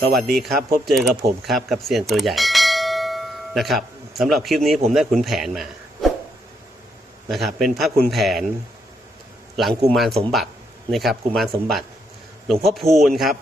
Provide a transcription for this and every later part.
สวัสดีครับ พบเจอกับผมครับกับเซียนตัวใหญ่นะครับสำหรับคลิปนี้ผมได้ขุนแผนมานะครับ เป็นพระขุนแผน หลังกุมารสมบัตินะครับ กุมารสมบัติ หลวงพ่อพูนครับ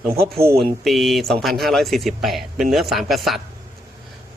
หลวงพ่อพูนปี 2548 เป็นเนื้อสามกษัตริย์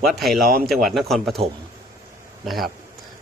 วัดไผ่ล้อมจังหวัดนครปฐมนะครับ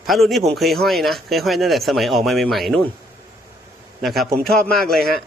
พระรุ่นนี้ผมเคยห้อยนะ เคยห้อยตั้งแต่สมัยออกมาใหม่ๆนู่นนะครับ ผมชอบมากเลยฮะ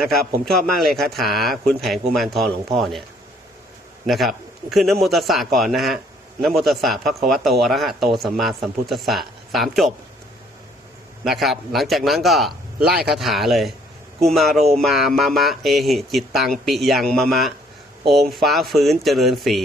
นะครับ ผมชอบมากเลยคาถาคุณแผงกุมารทองหลวงพ่อเนี่ยนะครับขึ้นนโมตสสะก่อนนะฮะนโมตสสะพระควโตอรหะโตสัมมาสัมพุทธสะสามจบนะครับ หลังจากนั้นก็ไล่คาถาเลย กุมารโรมามามะเอหิ จิตตังปิยังมามะ โอมฟ้าฟื้นเจริญสี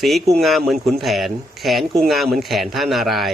สีกูงามเหมือนขุนแผน แขนกูงามเหมือนแขนพระนาราย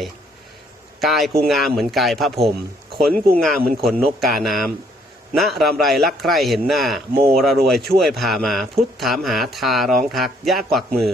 กายกูงามเหมือนกายพระพรหมขนกูงามเหมือนขนนกกาน้ำ ณรำไรรักใคร่เห็นหน้า โมระรวยช่วยพามา พุทธถามหาทาร้องทักยะกวักมือ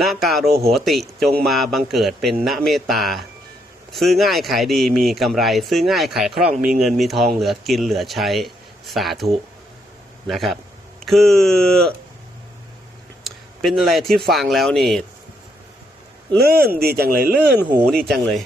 ณกาโรโหติจงมาบังเกิดเป็นณเมตตา ซื้อง่ายขายดีมีกำไร ซื้อง่ายขายคล่องมีเงินมีทองเหลือกินเหลือใช้สาธุนะครับ คือ เป็นอะไรที่ฟังแล้วนี่ลื่นดีจังเลย ลื่นหูดีจังเลย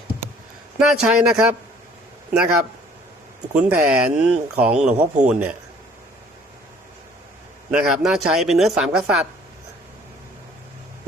น่าใช้นะครับนะครับ ขุนแผนของหลวงพ่อพูนเนี่ยนะครับน่าใช้เป็นเนื้อสามกษัตริย์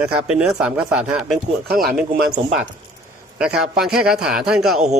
นะครับ เป็นเนื้อสามกษัตริย์ฮะเป็นข้างหลังเป็นกุมารสมบัตินะครับ ฟังแค่คาถาท่านก็โอ้โห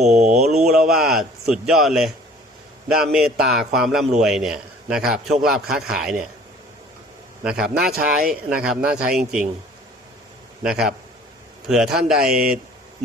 รู้แล้วว่าสุดยอดเลย ด้านเมตตาความร่ำรวยเนี่ยนะครับ โชคลาภค้าขายเนี่ยนะครับ น่าใช้นะครับ น่าใช้จริง ๆนะครับ เผื่อท่านใด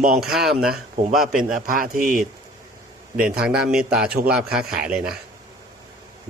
มองข้ามนะ ผมว่าเป็นพระที่ เด่นทางด้านเมตตาโชคลาภค้าขายเลยนะ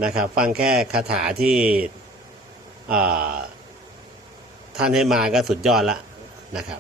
นะครับ ฟังแค่คาถาที่ท่านให้มาก็สุดยอดละนะครับ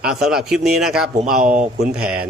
เอาสำหรับคลิปนี้นะครับ ผมเอาขุนแผน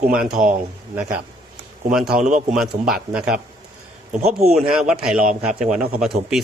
กุมารทองนะครับ กุมารทองหรือว่ากุมารสมบัตินะครับหลวงพ่อพูนฮะวัดไผ่ล้อมครับจังหวัดนครปฐมปี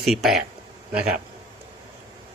48 นะครับ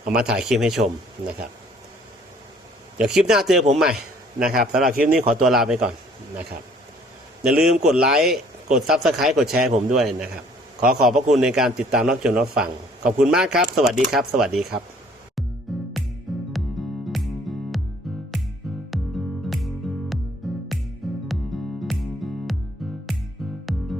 เอามาถ่ายคลิปให้ชมนะครับ เดี๋ยวคลิปหน้าเจอผมใหม่นะครับสำหรับคลิปนี้ขอตัวลาไปก่อนนะครับ อย่าลืมกดไลค์กดซับสไครต์กดแชร์ผมด้วยนะครับ ขอขอบพระคุณในการติดตามรับชมรับฟัง ขอบคุณมากครับ สวัสดีครับ สวัสดีครับ